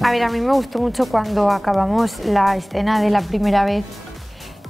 A ver, a mí me gustó mucho cuando acabamos la escena de la primera vez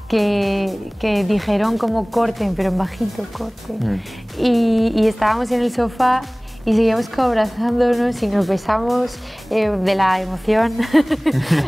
que, que dijeron como corten, pero en bajito corten. Y, y estábamos en el sofá y seguíamos como abrazándonos y nos besamos eh, de la emoción.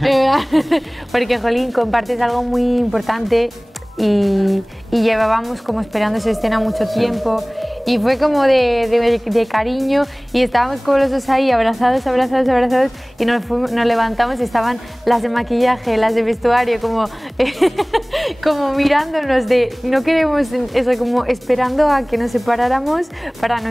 Porque, Jolín, compartes algo muy importante y, y llevábamos como esperando esa escena mucho tiempo y fue como de, de- de cariño y estábamos como los dos ahí abrazados, abrazados, abrazados y nos, fuimos- nos levantamos y estaban las de maquillaje, las de vestuario, como, como mirándonos de no queremos eso, como esperando a que nos separáramos para no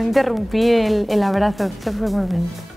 interrumpir el, el abrazo. Eso fue muy bonito.